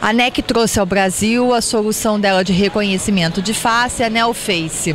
A NEC trouxe ao Brasil a solução dela de reconhecimento de face, a NeoFace.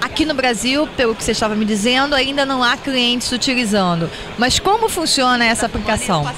Aqui no Brasil, pelo que você estava me dizendo, ainda não há clientes utilizando. Mas como funciona essa aplicação?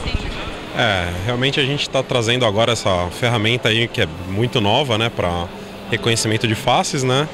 É, realmente a gente está trazendo agora essa ferramenta aí que é muito nova, né, para reconhecimento de faces, né?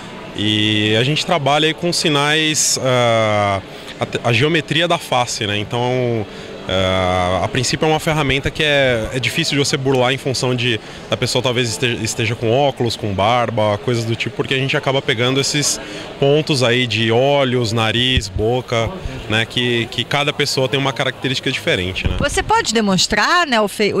E a gente trabalha aí com sinais, uh, a, a, geometria da face, né? Então Uh, a princípio é uma ferramenta que é, é difícil de você burlar em função de a pessoa talvez esteja, esteja, com óculos, com barba, coisas do tipo, porque a gente acaba pegando esses pontos aí de olhos, nariz, boca, né, que, que cada pessoa tem uma característica diferente, né? Você pode demonstrar né, o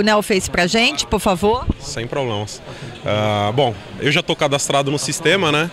NeoFace pra gente, por favor? Sem problemas. Uh, bom, eu já estou cadastrado no sistema, né?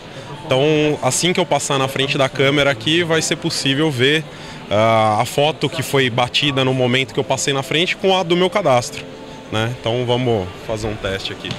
Então, assim que eu passar na frente da câmera aqui, vai ser possível ver a foto que foi batida no momento que eu passei na frente com a do meu cadastro. Né? Então vamos fazer um teste aqui.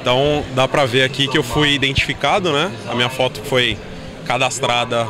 Então dá pra ver aqui que eu fui identificado, né? A minha foto foi cadastrada,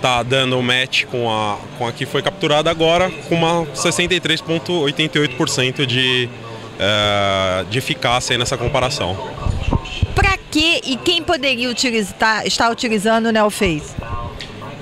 tá dando match com a, com a que foi capturada agora, com uma 63,88% de, uh, de eficácia nessa comparação que e quem poderia utilizar, estar utilizando o NeoFace?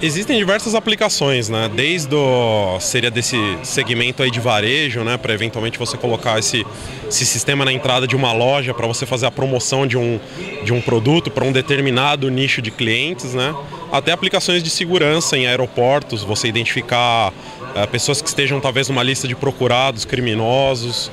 Existem diversas aplicações, né? Desde o seria desse segmento aí de varejo, né, para eventualmente você colocar esse, esse sistema na entrada de uma loja para você fazer a promoção de um, de um produto para um determinado nicho de clientes, né? Até aplicações de segurança em aeroportos, você identificar uh, pessoas que estejam talvez numa lista de procurados, criminosos,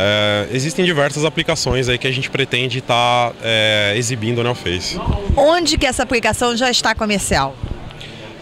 é, existem diversas aplicações aí que a gente pretende estar tá, é, exibindo no Face. Onde que essa aplicação já está comercial?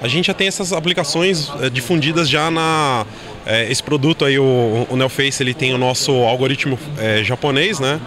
A gente já tem essas aplicações é, difundidas já na é, esse produto aí o, o Neoface ele tem o nosso algoritmo é, japonês, né?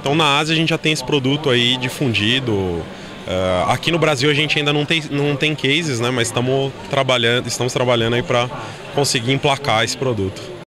Então na Ásia a gente já tem esse produto aí difundido. Uh, aqui no Brasil a gente ainda não tem, não tem cases, né? Mas estamos trabalhando, estamos trabalhando aí para conseguir emplacar esse produto.